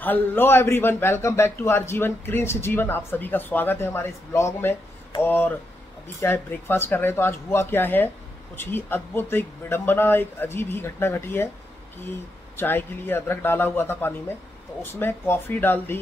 Hello everyone welcome back to our Jeevan क्रिंश जीवन आप सभी का स्वागत है हमारे इस ब्लॉग में। और अभी क्या है ब्रेकफास्ट कर रहे हैं तो आज हुआ क्या है? कुछ ही अद्भुत, एक विडंबना, एक अजीब ही घटना घटी है कि चाय के लिए अदरक डाला हुआ था पानी में। तो उसमें कॉफ़ी डाल दी,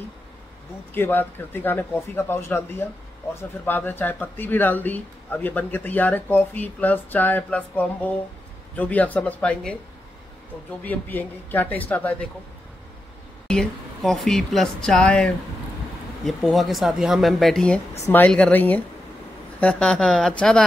दूध के बाद कृतिका ने कॉफ़ी का पाउच डाल दिया, और से फिर बाद में चाय पत्ती भी डाल दी। अब ये बन के तैयार है कॉफ़ी प्लस चाय प्लस कॉम्बो जो भी आप समझ पाएँगे। तो जो भी हम पियेंगे, क्या टेस्ट आता है, देखो। ये कॉफ़ी प्लस चाय। ये पोहा के साथ यहाँ मैम बैठी हैं स्माइल कर रही हैं। अच्छा था।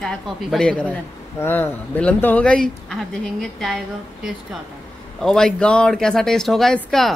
चाय कॉफ़ी बढ़िया तो करा मिलन। हाँ मिलन तो हो। गई देखेंगे चाय का टेस्ट क्या होता है। ओ माय गॉड कैसा टेस्ट होगा इसका?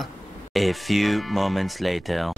A few moments later.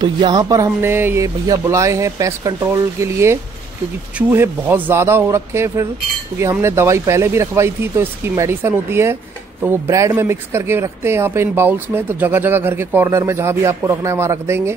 तो यहाँ पर हमने ये भैया बुलाए हैं पेस्ट कंट्रोल के लिए क्योंकि चूहे बहुत ज़्यादा हो रखे हैं फिर क्योंकि हमने दवाई पहले भी रखवाई थी तो इसकी मेडिसिन होती है। तो वो ब्रेड में मिक्स करके रखते हैं यहाँ पे इन बाउल्स में तो जगह जगह घर के कॉर्नर में जहाँ भी आपको रखना है वहाँ रख देंगे।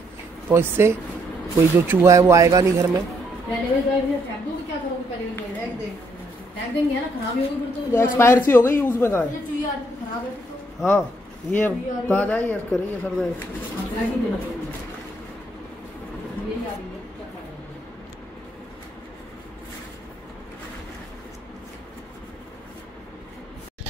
तो इससे कोई जो चूहा है वो आएगा नहीं घर में। तो एक्सपायर सी हो गई यूज़ में कहा है? ये चुई आ रही है, तो। सर हाँ, क्या ही देना पड़ेगा यही आ रही है क्या करें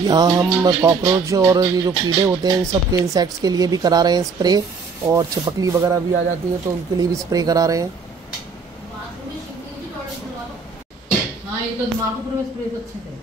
यहाँ हम कॉकरोच और ये जो कीड़े होते हैं इन सब के इंसेक्ट्स के लिए भी करा रहे हैं स्प्रे और छिपकली वगैरह भी आ जाती है तो उनके लिए भी स्प्रे करा रहे हैं। हाँ ये तो में स्प्रे तो अच्छे थे।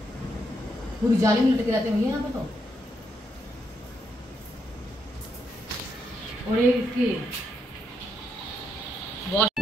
पूरी जाली में लटके रहते हैं भैया यहाँ पे तो। और ये इसकी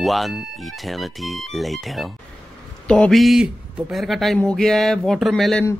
One eternity later. तो अभी दोपहर का टाइम हो गया है वाटरमेलन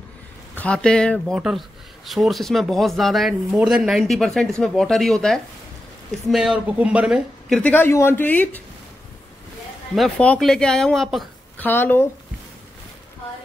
खाते हैं वाटर सोर्स इसमें बहुत ज़्यादा है मोर देन 90 परसेंट इसमें वाटर ही होता है। इसमें और कुकुम्बर में। Kritika you want to eat मैं फॉक लेके आया हूँ, आप खा लो।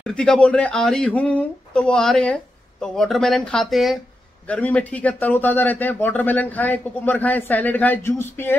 कृतिका बोल रहे हैं आ रही हूँ तो वो आ रहे हैं। तो वाटरमेलन खाते हैं। गर्मी में ठीक है, तरोताजा रहते हैं। वाटरमेलन खाएँ कुकुम्बर खाएँ सैलेड खाएँ जूस पिए।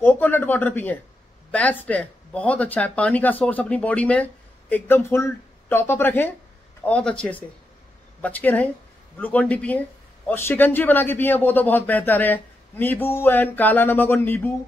कोकोनट वाटर पिए। बेस्ट है। बहुत अच्छा है। पानी का सोर्स अपनी बॉडी में एकदम फुल टॉप अप रखें। बहुत अच्छे से। बच के रहें, ग्लूकोन डी पिए और शिकंजी बना के पिए, वो तो बहुत बेहतर है। नींबू एंड काला नमक और नींबू,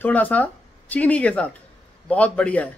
थोड़ा सा चीनी के साथ, बहुत बढ़िया है।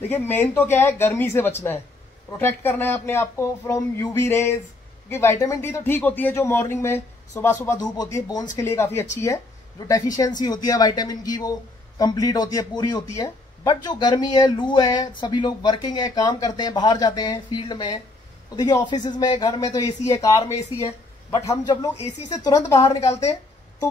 देखिए मेन तो क्या है, गर्मी से बचना है। प्रोटेक्ट करना है अपने आप को फ्रॉम यूवी रेज क्योंकि विटामिन डी तो ठीक होती है जो मॉर्निंग में सुबह सुबह धूप होती है बोन्स के लिए काफ़ी अच्छी है। जो डेफिशिएंसी होती है विटामिन की, वो कंप्लीट होती है, पूरी होती है। बट जो गर्मी है, लू है, सभी लोग वर्किंग है, काम करते हैं, बाहर जाते हैं फ़ील्ड में तो देखिए ऑफ़िस में, घर में तो एसी है कार में एसी है। बट हम जब लोग एसी से तुरंत बाहर निकालते हैं तो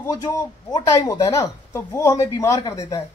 वो जो, वो टाइम होता है ना तो वो हमें बीमार कर देता है।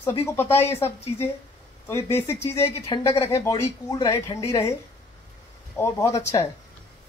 सभी को पता है ये सब चीज़ें। तो ये बेसिक चीज़ है कि ठंडक रखें बॉडी कूल रहे, ठंडी रहे, और बहुत अच्छा है।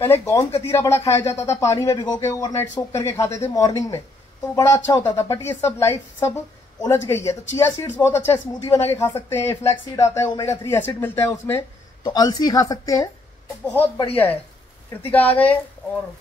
पहले गोंद कतीरा बड़ा खाया जाता था, पानी में भिगो के ओवरनाइट सोक करके खाते थे मॉर्निंग में। तो वो बड़ा अच्छा होता था बट ये सब लाइफ सब उलझ गई है। तो चिया सीड्स बहुत अच्छा स्मूदी बना के खा सकते हैं फ्लैक्स सीड आता है ओमेगा थ्री एसिड मिलता है उसमें तो अलसी खा सकते हैं। तो बहुत बढ़िया है। कृतिका आ गए और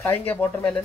खाएँगे वाटरमेलन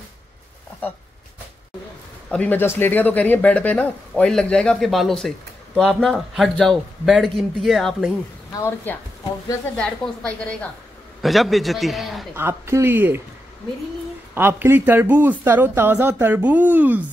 अभी मैं जस्ट लेट गया तो कह रही है बेड पे ना ऑयल लग जाएगा आपके बालों से। तो आप ना हट जाओ बेड कीमती है आप नहीं। हाँ और क्या? ऑब्वियस है बेड कौन सफ़ाई करेगा? गजब यहाँ पे। आपके लिए। मेरी लिए? आपके लिए तरबूज तरो ताज़ा तरबूज।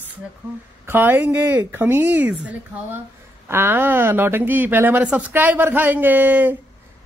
खाएँगे खमीज। पहले खावा आ नौटंकी पहले हमारे सब्सक्राइबर खाएँगे।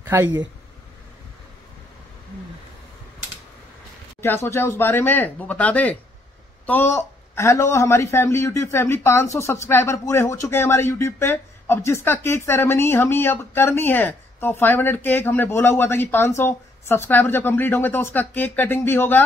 खाइए। क्या सोचा है उस बारे में? वो बता दे। तो हेलो हमारी फैमिली यूट्यूब फैमिली 500 सब्सक्राइबर पूरे हो चुके हैं हमारे यूट्यूब पे। अब जिसका केक सेरेमनी हम ही अब करनी है तो 500 केक हमने बोला हुआ था कि 500 सब्सक्राइबर जब कंप्लीट होंगे तो उसका केक कटिंग भी होगा।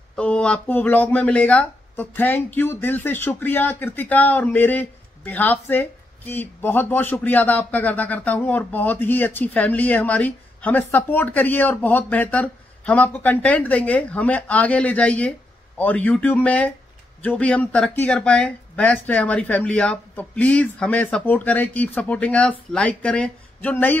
तो आपको वो ब्लॉग में मिलेगा। तो थैंक यू दिल से शुक्रिया, कृतिका, और मेरे बिहाफ से कि बहुत बहुत शुक्रिया अदा आपका करता करता हूँ, और बहुत ही अच्छी फैमिली है हमारी। हमें सपोर्ट करिए और बहुत बेहतर हम आपको कंटेंट देंगे हमें आगे ले जाइए और यूट्यूब में जो भी हम तरक्की कर पाए बेस्ट है हमारी फैमिली आप। तो प्लीज़ हमें सपोर्ट करें कीप सपोर्टिंग अस लाइक करें। जो नई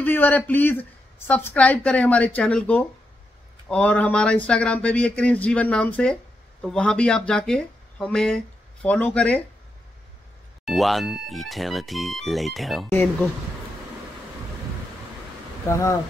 व्यूअर है प्लीज़ सब्सक्राइब करें हमारे चैनल को। और हमारा इंस्टाग्राम पे भी है क्रिंस जीवन नाम से। तो वहाँ भी आप जाके हमें फॉलो करें। One eternity later. इनको। कहा?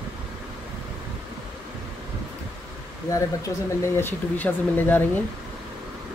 जा रहे बच्चों से मिलने यशी टुबिशा से मिलने जा रही हैं।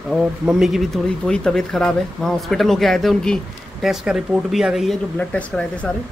और मम्मी की भी थोड़ी वही तबीयत ख़राब है। वहाँ हॉस्पिटल होके आए थे उनकी टेस्ट का रिपोर्ट भी आ गई है जो ब्लड टेस्ट कराए थे सारे।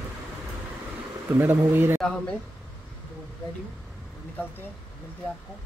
तो मैडम हो गई रहे हमें जो रेडी निकलते हैं मिलते हैं आपको।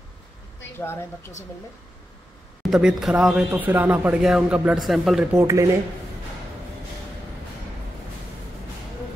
जा रहे हैं बच्चों से मिलने। तबीयत ख़राब है तो फिर आना पड़ गया है उनका ब्लड सैंपल रिपोर्ट लेने।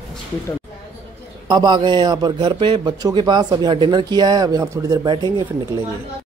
हॉस्पिटल अब आ गए हैं यहाँ पर घर पे, बच्चों के पास। अब यहाँ डिनर किया है, अब यहाँ थोड़ी देर बैठेंगे, फिर निकलेंगे।